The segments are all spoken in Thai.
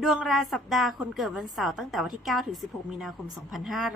ดวงรายสัปดาห์คนเกิดวันเสาร์ตั้งแต่วันที่ 9 ถึง 16 มีนาคม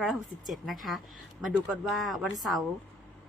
2567 นะคะ มาดูกันว่าวันเสาร์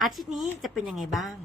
อาทิตย์นี้จะเป็นยังไงบ้าง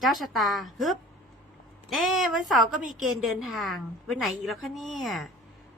เจ้าชะตาฮึบเน่วันเสาร์ก็มีเกณฑ์เดินทางไปไหนอีกแล้วคะเนี่ย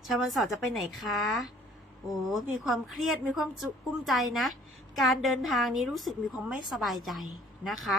ชาววันเสาร์จะไปไหนคะโอ้มีความเครียดมีความกุ้มใจนะ การเดินทางนี้รู้สึกมีความไม่สบายใจนะคะ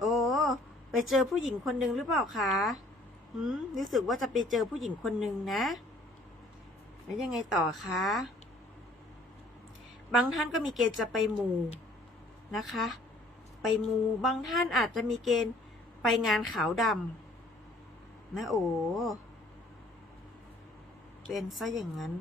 โอ้ไปเจอผู้หญิงคนหนึ่งหรือเปล่าคะหืมรู้สึกว่าจะไปเจอผู้หญิงคนหนึ่งนะ แล้วยังไงต่อคะ บางท่านก็มีเกณฑ์จะไปมูนะคะ ไปมูบางท่านอาจจะมีเกณฑ์ไปงานขาวดำนะโอ้เป็นซะอย่างนั้น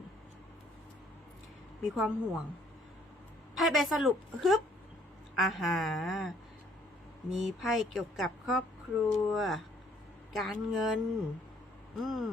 มีความห่วงไพ่ใบสรุปฮึบอาหา มีไพ่เกี่ยวกับครอบครัว การเงิน อืม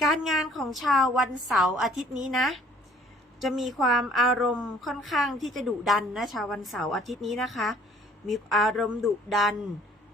การงานของชาววันเสาร์อาทิตย์นี้นะ จะมีความอารมณ์ค่อนข้างที่จะดุดันนะชาววันเสาร์อาทิตย์นี้นะคะ มีอารมณ์ดุดัน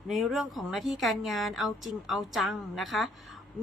ในเรื่องของหน้าที่การงานเอาจริงเอาจังนะคะ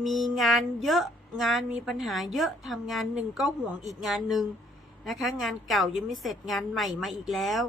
มีงานเยอะงานมีปัญหาเยอะทำงานหนึ่งก็ห่วงอีกงานหนึ่งนะคะ งานเก่ายังไม่เสร็จงานใหม่มาอีกแล้ว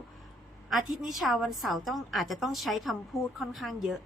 อาทิตย์นี้ชาววันเสาร์ต้องอาจจะต้องใช้คำพูดค่อนข้างเยอะ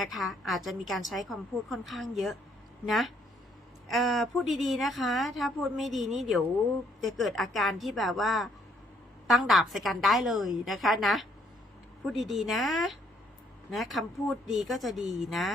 นะคะ อาจจะมีการใช้คำพูดค่อนข้างเยอะนะ พูดดีๆนะคะ ถ้าพูดไม่ดีนี่เดี๋ยวจะเกิดอาการที่แบบว่าตั้งดาบใส่กันได้เลยนะคะนะ พูดดีๆนะ นะคำพูดดีก็จะดีนะ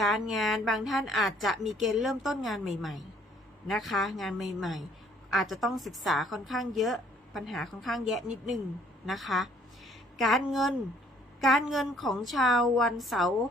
การงานบางท่านอาจจะมีเกณฑ์เริ่มต้นงานใหม่ ๆ นะคะ งานใหม่ ๆ อาจจะต้องศึกษาค่อนข้างเยอะปัญหาค่อนข้างแยะนิดนึงนะคะ การเงิน การเงินของชาววันเสาร์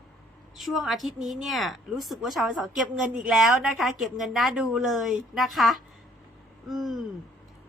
ช่วงอาทิตย์นี้เนี่ย รู้สึกว่าชาวเสาร์เก็บเงินอีกแล้วนะคะ เก็บเงินน่าดูเลยนะคะ อืม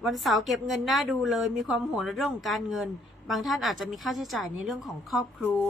วันเสาร์เก็บเงินน่าดูเลย มีความห่วงในเรื่องของการเงิน บางท่านอาจจะมีค่าใช้จ่ายในเรื่องของครอบครัว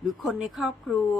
หรือคนในครอบครัว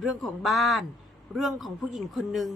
เรื่องของบ้าน เรื่องของผู้หญิงคนหนึ่ง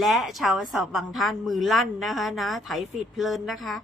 และชาวเสาร์บางท่านมือลั่นนะคะนะไถฟีดเพลินนะคะ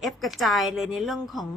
เอฟกระจายเลยในเรื่องของ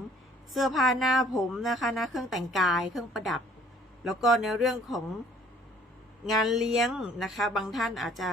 เสื้อผ้าหน้าผมนะคะนะเครื่องแต่งกายเครื่องประดับ แล้วก็ในเรื่องของ งานเลี้ยงนะคะ บางท่านอาจจะ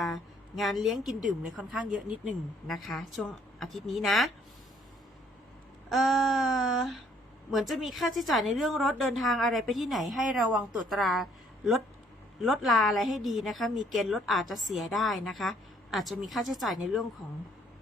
งานเลี้ยงกินดื่มในยค่อนข้างเยอะนิดหนึ่งนะคะ ช่วงอาทิตย์นี้นะเออเหมือนจะมีค่าใช้จ่ายในเรื่องรถเดินทางอะไรไปที่ไหนให้ระวังตรวจตรารถรถลาอะไรให้ดีนะคะ มีเกณฑ์รถอาจจะเสียได้นะคะ อาจจะมีค่าใช้จ่ายในเรื่องของ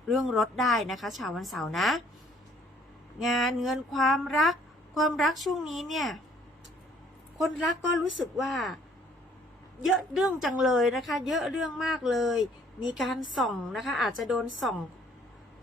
เรื่องรถได้นะคะชาววันเสาร์นะ งานเงินความรักความรักช่วงนี้เนี่ย คนรักก็รู้สึกว่า เยอะเรื่องจังเลยนะคะ เยอะเรื่องมากเลย มีการส่องนะคะ อาจจะโดนส่อง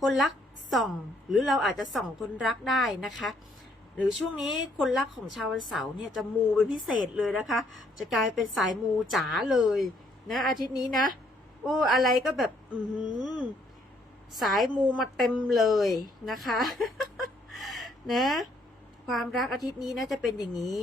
คนรักส่อง หรือเราอาจจะส่องคนรักได้นะคะ หรือช่วงนี้คนรักของชาววันเสาร์เนี่ยจะมูเป็นพิเศษเลยนะคะ จะกลายเป็นสายมูจ๋าเลยนะอาทิตย์นี้นะ โอ้อะไรก็แบบ อืสายมูมาเต็มเลยนะคะ นะ ความรักอาทิตย์นี้นะจะเป็นอย่างนี้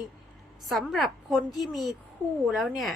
สำหรับคนที่มีคู่แล้วเนี่ย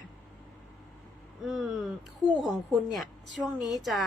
อืม คู่ของคุณเนี่ย ช่วงนี้จะ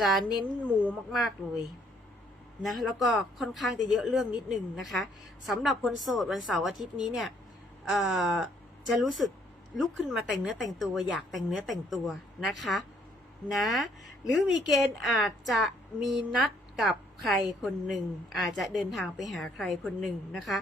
จะเน้นมูมาก ๆ เลยนะแล้วก็ค่อนข้างจะเยอะเรื่องนิดนึงนะคะสำหรับคนโสดวันเสาร์อาทิตย์นี้เนี่ยจะรู้สึกลุกขึ้นมาแต่งเนื้อแต่งตัวอยากแต่งเนื้อแต่งตัวนะคะนะหรือมีเกณฑ์อาจจะมีนัดกับใครคนหนึ่ง อาจจะเดินทางไปหาใครคนหนึ่งนะคะ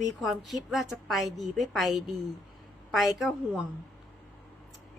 มีความคิดว่าจะไปดีไม่ไปดี ไปก็ห่วง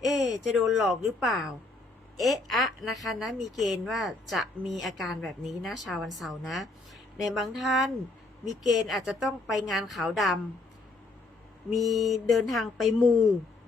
เอ๊จะโดนหลอกหรือเปล่า เอ๊ะอะนะคะนะมีเกณฑ์ว่าจะมีอาการแบบนี้นะชาววันเสาร์นะ ในบางท่านมีเกณฑ์อาจจะต้องไปงานขาวดำมีเดินทางไปมู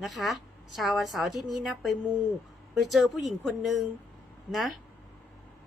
นะคะ ชาววันเสาร์ที่นี้นะไปมู ไปเจอผู้หญิงคนหนึ่งนะ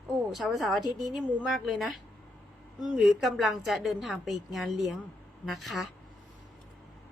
โอ้ชาววันเสาร์อาทิตย์นี้นี่มูมากเลยนะหรือกำลังจะเดินทางไปงานเลี้ยงนะคะ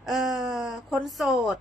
เอ่อ คนโสด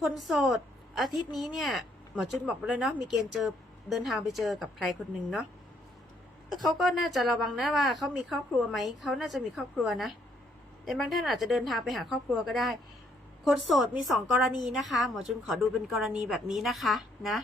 คนโสด อาทิตย์นี้เนี่ยหมอจุนบอกไปเลยเนาะมีเกณฑ์เจอเดินทางไปเจอกับใครคนหนึ่งเนาะเขาก็น่าจะระวังนะว่าเขามีครอบครัวไหมเขาน่าจะมีครอบครัวนะแต่บางท่านอาจจะเดินทางไปหาครอบครัวก็ได้ คนโสดมีสองกรณีนะคะ หมอจุนขอดูเป็นกรณีแบบนี้นะคะนะ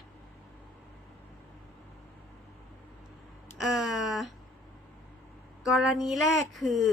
กรณีแรกคือ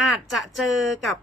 อาจจะเจอกับ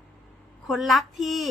คนรักที่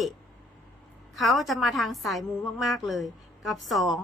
เขาจะมาทางสายมูมากๆเลย กับสอง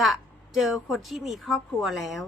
จะเจอคนที่มีครอบครัวแล้ว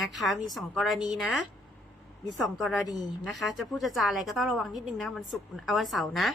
นะคะ มีสองกรณีนะ มีสองกรณีนะคะ จะพูดจะจาอะไรก็ต้องระวังนิดนึงนะวันศุกร์เอาวันเสาร์นะ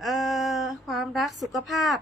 เอ่อความรักสุขภาพ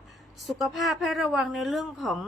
สุขภาพให้ระวังในเรื่องของ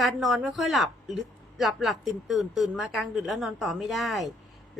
การนอนไม่ค่อยหลับหรือหลับหลับตื่นตื่นตื่นมากลางดึกแล้วนอนต่อไม่ได้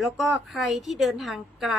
แล้วก็ใครที่เดินทางไกล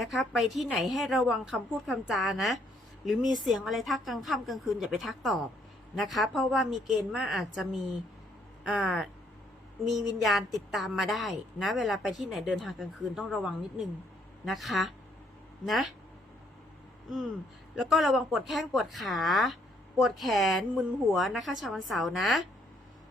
นะคะไปที่ไหนให้ระวังคำพูดคำจานะ รือมีเสียงอะไรทักกลางค่ำกลางคืนอย่าไปทักตอบนะคะ เพราะว่ามีเกณฑ์ว่าอาจจะมีอ่ามีวิญญาณติดตามมาได้นะ เวลาไปที่ไหนเดินทางกลางคืนต้องระวังนิดนึงนะคะ นะ อืม แล้วก็ระวังปวดแข้งปวดขา ปวดแขนมึนหัวนะคะ ชาววันเสาร์นะ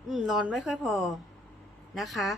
อืม นอนไม่ค่อยพอนะคะ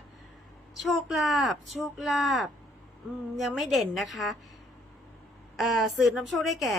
โชคลาภโชคลาภอืมยังไม่เด่นนะคะอ่อสื่อนำโชคได้แก่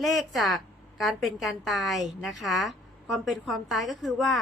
เลขจากการเป็นการตายนะคะ ความเป็นความตายก็คือว่า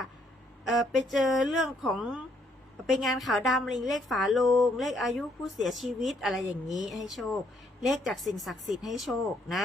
เออไปเจอเรื่องของไปงานขาวดำอะไรเลขฝาโลง เลขอายุผู้เสียชีวิตอะไรอย่างนี้ให้โชค เลขจากสิ่งศักดิ์สิทธิ์ให้โชคนะ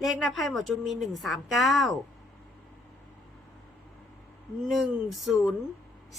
เลขหน้าไพ่หมอจุนมีหนึ่งสามเก้าหนึ่งศูนย์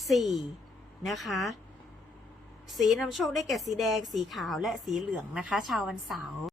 สี่นะคะ สีนำโชคได้แก่สีแดงสีขาวและสีเหลืองนะคะ ชาววันเสาร์